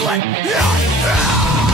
Wrestling.